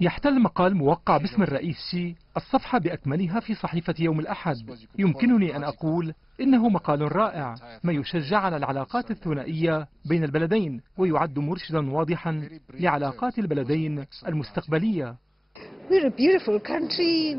يحتل مقال موقع باسم الرئيس شي الصفحة بأكملها في صحيفة يوم الأحد. يمكنني أن أقول إنه مقال رائع ما يشجع على العلاقات الثنائية بين البلدين ويعد مرشدا واضحا لعلاقات البلدين المستقبلية.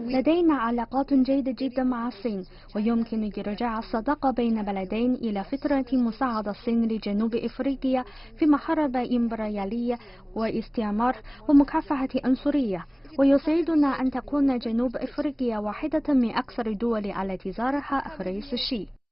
لدينا علاقات جيدة جدا مع الصين ويمكن إرجاع الصداقة بين بلدين إلى فترة مساعدة الصين لجنوب إفريقيا في محاربة إمبريالية واستعمار ومكافحة عنصرية. ويسعدنا أن تكون جنوب إفريقيا واحدة من أكثر الدول التي زارها الرئيس الشي.